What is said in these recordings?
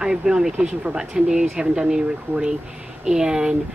I've been on vacation for about 10 days, haven't done any recording, and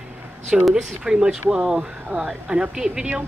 so this is pretty much, well, uh, an update video.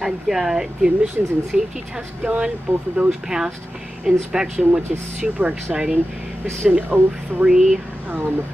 I got the emissions and safety test done. Both of those passed inspection, which is super exciting. This is an 03. Um,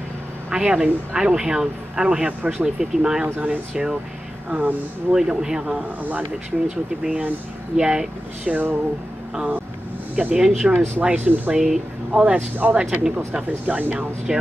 I haven't, I don't have, I don't have personally 50 miles on it, so um, really don't have a, a, lot of experience with the van yet. So uh, got the insurance, license plate, all that, all that technical stuff is done now. So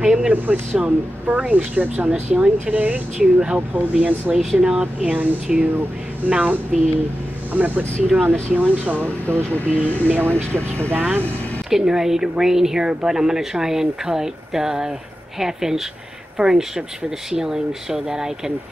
I am going to put some furring strips on the ceiling today to help hold the insulation up and to mount the, I'm going to put cedar on the ceiling so those will be nailing strips for that. It's getting ready to rain here but I'm going to try and cut the half inch furring strips for the ceiling so that I can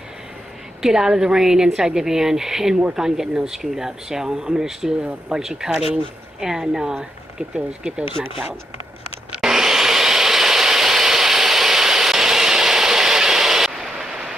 get out of the rain inside the van and work on getting those screwed up. So I'm going to do a bunch of cutting and uh, get those get those knocked out.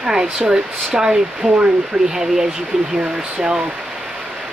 Alright, so it started pouring pretty heavy as you can hear, so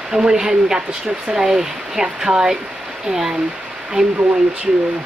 I went ahead and got the strips that I have cut and I'm going to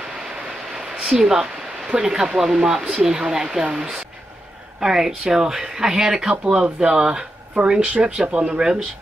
see about putting a couple of them up, seeing how that goes. Alright, so I had a couple of the furring strips up on the ribs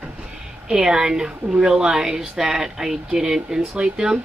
and realized that I didn't insulate them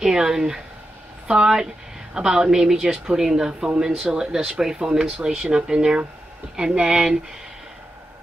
and thought about maybe just putting the foam insul the spray foam insulation up in there and then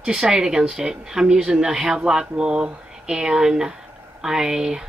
decided against it. I'm using the Havelock wool and I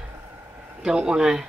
don't want to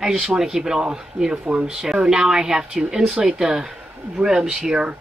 I just want to keep it all uniform so now I have to insulate the ribs here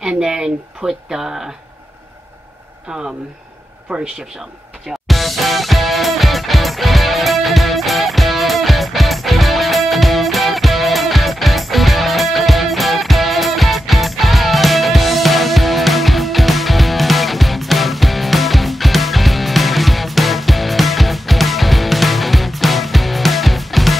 and then put the um, furring strips on.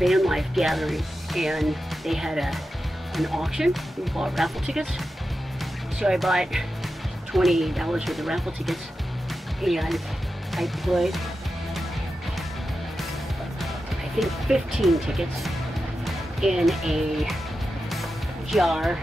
Van life gathering and they had a an auction. We bought raffle tickets. So I bought $20 worth of raffle tickets and I put I think 15 tickets in a jar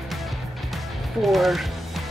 for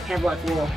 Havelock wool.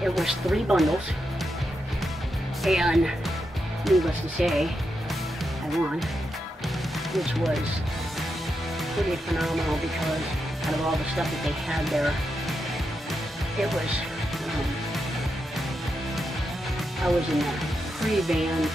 It was three bundles and needless to say I won which was pretty phenomenal because out of all the stuff that they had there, it was, um, I was in the pre-van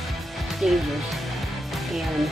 stages and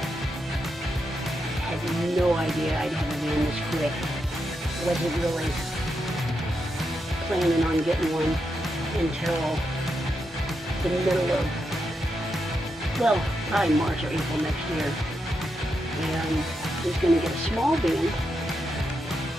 had no idea I'd have a van this quick. Wasn't really planning on getting one until the middle of, well, probably March or April next year and he's going to get a small van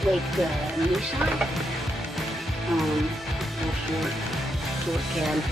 like the Nissan, um, short, short cab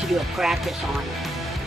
to do a practice on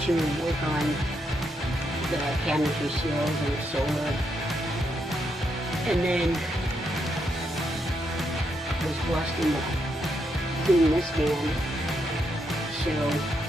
to work on the cabinetry seals and the solar. And then was blessed in doing this van. So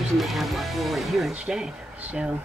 using the Havelock wool in here instead. So,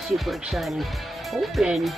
super excited. Hoping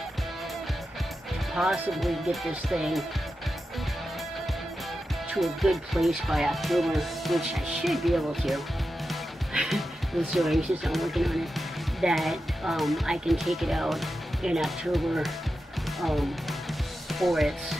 possibly get this thing to a good place by October, which I should be able to. I'm so anxious, I'm working on it, that um, I can take it out in October um, for its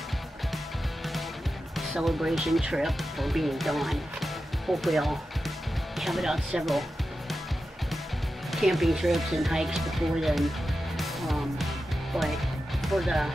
celebration trip for being done. Hopefully I'll have it out several camping trips and hikes before then. Um, but for the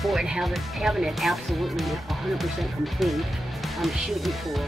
for it having, having it absolutely 100% complete, I'm shooting for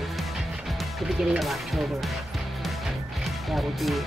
the beginning of October. That would be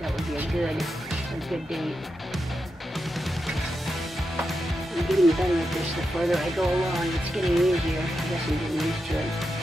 that would be a good a good date. I'm getting better at this the further I go along. It's getting easier. I guess I'm getting used to it.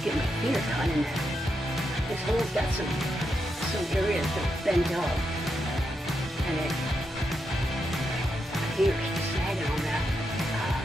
At my feet are in of this hole's got some some areas that bend up. And it appears to snagging on that. Uh,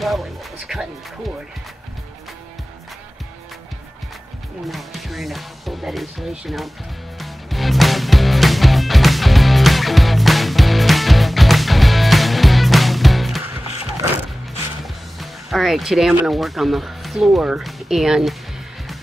Probably what was cutting the cord. When I was trying to hold that insulation up. All right, today I'm gonna work on the floor and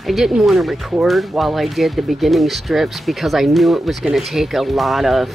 I didn't want to record while I did the beginning strips because I knew it was going to take a lot of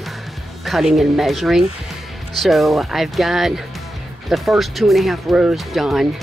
cutting and measuring. So I've got the first two and a half rows done